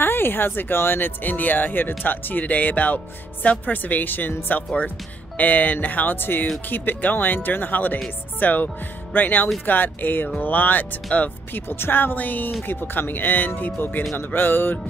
Hi, how's it going? It's India here to talk to you today about self preservation, self worth, and how to keep it going during the holidays. So, right now we've got a lot of people traveling, people coming in, people getting on the road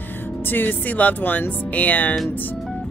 to see loved ones, and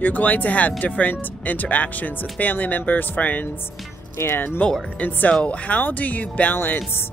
you're going to have different interactions with family members, friends, and more. And so, how do you balance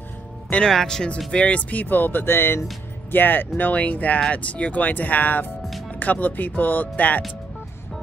interactions with various people, but then yet knowing that you're going to have a couple of people that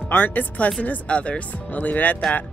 aren't as pleasant as others, we'll leave it at that,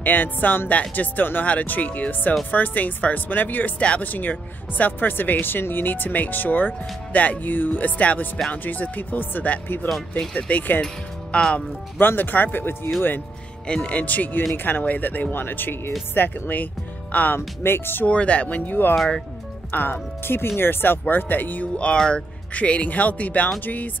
and some that just don't know how to treat you. So, first things first, whenever you're establishing your self preservation, you need to make sure that you establish boundaries with people so that people don't think that they can um, run the carpet with you and, and, and treat you any kind of way that they want to treat you. Secondly, um, make sure that when you are um, keeping your self worth, that you are creating healthy boundaries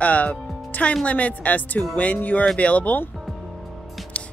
of time limits as to when you are available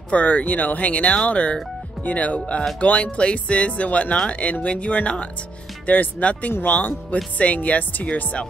for, you know, hanging out or, you know, uh, going places and whatnot, and when you are not. There's nothing wrong with saying yes to yourself.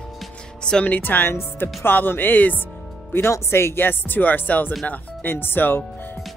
So many times the problem is we don't say yes to ourselves enough. And so,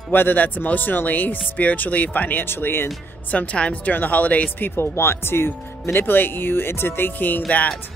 whether that's emotionally, spiritually, financially, and sometimes during the holidays, people want to manipulate you into thinking that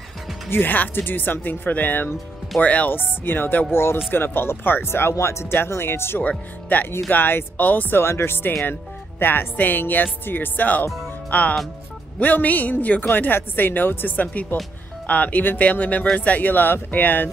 you have to do something for them or else, you know, their world is going to fall apart. So I want to definitely ensure that you guys also understand that saying yes to yourself um, will mean you're going to have to say no to some people, um, even family members that you love. And,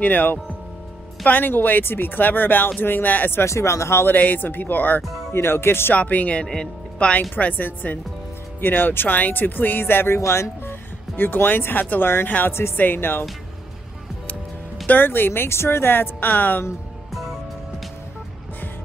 you know, finding a way to be clever about doing that, especially around the holidays when people are, you know, gift shopping and, and buying presents and you know, trying to please everyone, you're going to have to learn how to say no. Thirdly, make sure that um,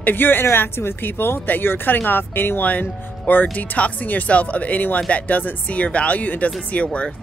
if you're interacting with people, that you're cutting off anyone or detoxing yourself of anyone that doesn't see your value and doesn't see your worth.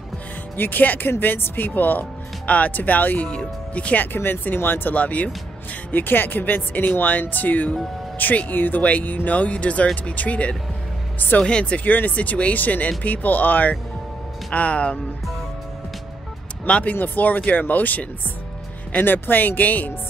You can't convince people uh, to value you. You can't convince anyone to love you. You can't convince anyone to treat you the way you know you deserve to be treated. So, hence, if you're in a situation and people are um, mopping the floor with your emotions and they're playing games,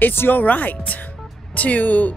it's your right to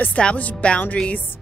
establish boundaries,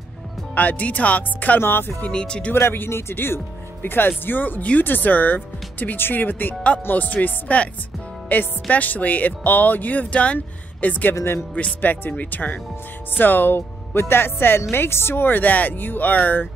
uh, detox, cut them off if you need to, do whatever you need to do because you you deserve to be treated with the utmost respect, especially if all you have done is given them respect in return. So with that said, make sure that you are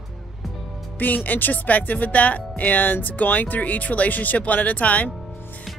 being introspective with that and going through each relationship one at a time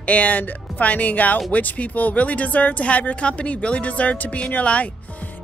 and finding out which people really deserve to have your company, really deserve to be in your life.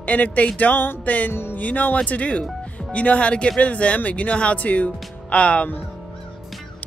And if they don't, then you know what to do. You know how to get rid of them and you know how to, um,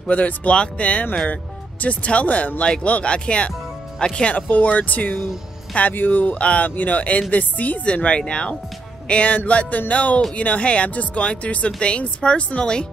whether it's block them or just tell them like, look, I can't, I can't afford to have you, um, you know, in this season right now and let them know, you know, hey, I'm just going through some things personally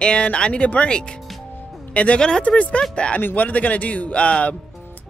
and I need a break. And they're to have to respect that. I mean, what are they to do? Uh,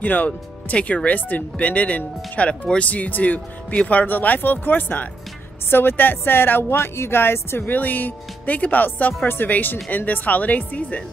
you know, take your wrist and bend it and try to force you to be a part of the life? Well, of course not. So, with that said, I want you guys to really think about self preservation in this holiday season.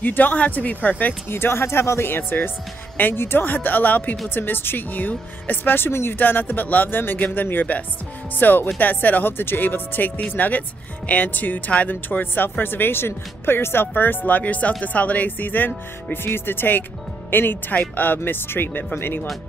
You don't have to be perfect, you don't have to have all the answers. And you don't have to allow people to mistreat you, especially when you've done nothing but love them and give them your best. So, with that said, I hope that you're able to take these nuggets and to tie them towards self preservation. Put yourself first, love yourself this holiday season. Refuse to take any type of mistreatment from anyone.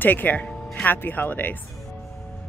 Take care. Happy holidays.